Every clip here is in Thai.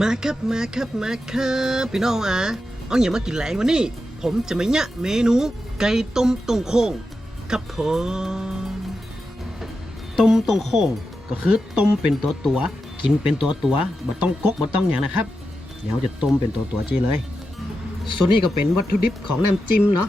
มาครับมาครับมาครับพี่น้องอะเอาอย่ามากินแรงวันนี้ผมจะมาเนี่ยเมนู ไก่ต้มตรงโค้งครับผมต้มตรงโค้งก็คือต้มเป็นตัวตัวกินเป็นตัวตัวบ่ต้องกกบ่ต้องอย่างนะครับเดี๋ยวจะต้มเป็นตัวตัวจีเลย ส่วนนี้ก็เป็นวัตถุดิบของน้ำจิ้มเนาะ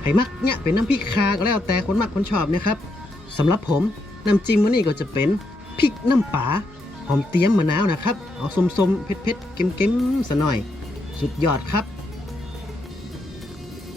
ไผ่มักเนี่ยเป็นน้ำพริกคาก็แล้วแต่คนมักคนชอบนะครับสำหรับผมน้ำจิ้มวันนี้ก็จะเป็นพริกน้ำปลา หอมเตี้ยมมะนาวนะครับ เอาส้มๆ เผ็ดๆ เค็มๆสะหน่อย สุดยอดครับ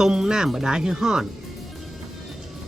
ต้มน้ำบดาให้ห้อน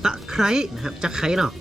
ตะไคร้นะครับจะไคร้เนาะ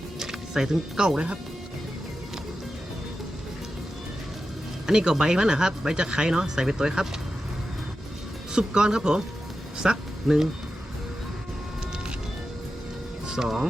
ใส่ถึงเก้านะครับ อันนี้ก็ใบมันนะครับ ใบจะไคร้เนาะ ใส่ไปตัวครับสุปก้อนครับผม สักหนึ่ง สอง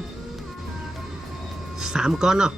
สามก้อนเนาะ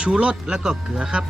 ชูรสแล้วก็เกลือครับ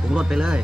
ปรุงรสไปเลย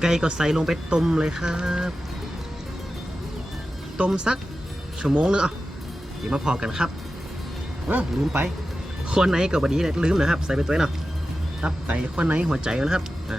ไก่ก็ใส่ลงไปต้มเลยครับ ต้มสักชั่วโมงนึงอะเดี๋ยวมาพอกันครับเออลืมไปขั้วในก็บดีนะลืมนะครับ ใส่ไปตัวเนาะตับไตขั้วในหัวใจนะครับอะ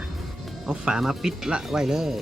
เอาฝามาปิดละไว้เลย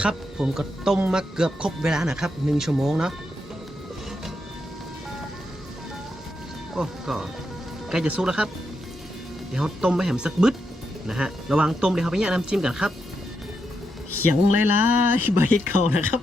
ครับผมก็ต้มมาเกือบครบเวลานะครับหนึ่งชั่วโมงเนาะ อ้ก็ใกล้จะสุกแล้วครับ เดี๋ยวเราต้มไปแหมสักบึดนะฮะระวังต้มเดี๋ยวเราไปแยกน้ำจิ้มกันครับเขียงหลายๆใบเขานะครับ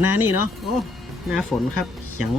หน้านี่เนาะโอ้หน้าฝนครับเขียง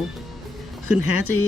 ขึ้นหาจี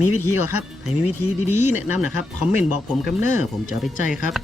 มีวิธีก่อนครับให้มีวิธีดีๆแนะนำนะครับคอมเมนต์บอกผมกันเนอร์ผมจะเอาไปใจครับ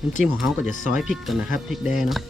น้ำจิ้มของเขาก็จะซอยพริกก่อนนะครับพริกแดงเนาะ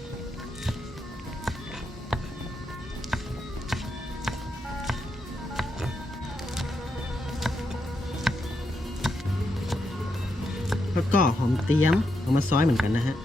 ก็หอมเตี้ยมเอามาซอยเหมือนกันนะฮะ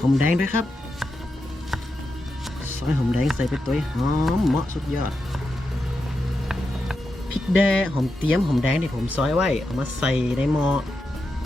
หอมแดงด้วยครับ ซอยหอมแดงใส่ไปตัวหอมเหมาะสุดยอดพริกแดงหอมเตี้ยมหอมแดงที่ผมซอยไว้เอามาใส่ในหม้อ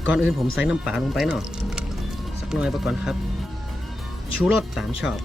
ก่อนอื่นผมใส่น้ำปลาลงไปเนาะสักหน่อยไปก่อนครับ ชูรสตามชอบ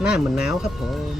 หน้ามะนาวครับผม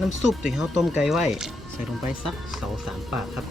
น้ำซุปที่เขาต้มไก่ไว้ ใส่ลงไปสักสองสามปากครับ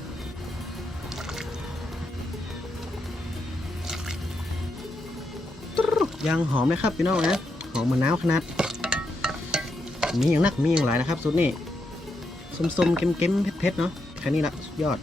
ยางหอมนะครับพี่น้องนะ หอมมะนาวขนาด มีอย่างนักมีอย่างหลายนะครับ สุดนี่ส้มๆเค็มๆเผ็ดๆเนาะแค่นี้ละสุดยอด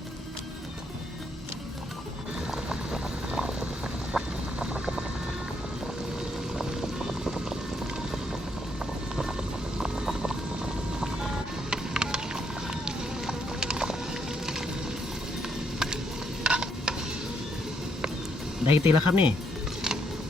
ได้ตีแล้วครับนี่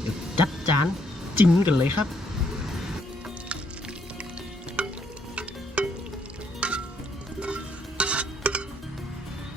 เดี๋ยวจัดจานจิ้มกันเลยครับ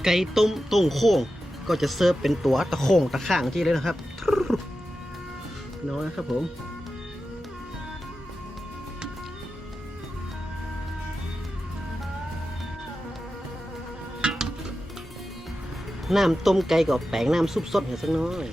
ไก่ต้มต้งโค้งก็จะเสิร์ฟเป็นตัวตะโค้งตะข้างที่เลยนะครับน้อยนะครับผมน้ำต้มไก่กับแป้งน้ำซุปสดให้สักน้อย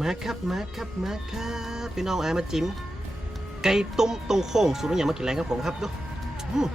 มาครับมาครับมาครับพี่น้องไอ้มาจิ้มไก่ต้มตรงโค้งสูตรน้ำยามากินแรงครับผมครับดูอืม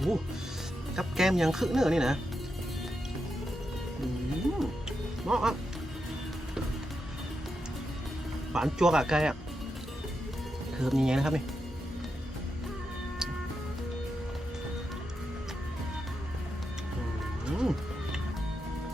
อืมกับแกมยังคึกเนื้อนี่นะอืมเหมาะอะหวานจัวกับไก่อะเทิมยังไงนะครับนี่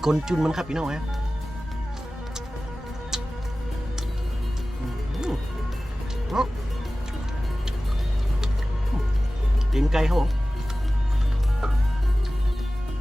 กลจุนมันครับพี่น้องฮะเนาะตีนไก่ครับผม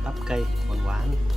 ตับไก่หวานหวานๆ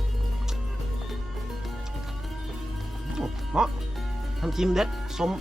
เนาะทำจิ้มเด็ดสม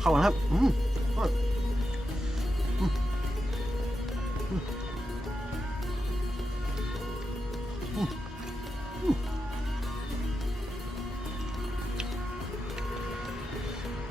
เข้ากันครับ อืมอร่อยอืมอืม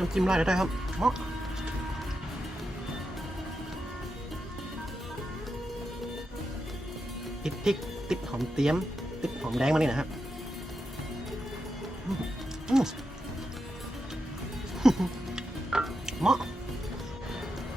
ำจิ้มราดได้ครับเหมาะติดพริกติดหอมเตี๊ยม ติดหอมแดงมานี่นะครับอืมอืมเหมาะ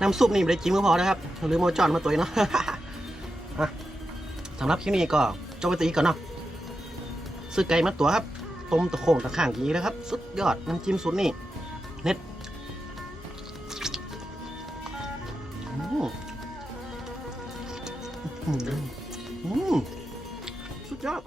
น้ำซุปนี่ไม่ได้จิ้มก็พอนะครับหรือโมจอนมาตัวเองเนาะอะสำหรับคลิปนี้ก็จบไปตีก่อนเนาะซื้อไก่มาตัวครับต้มตะโขงตะข่างกี้นะครับ สุดยอดน้ำจิ้มสุดนี่ เน็ตอืมอืมอืมสุดยอด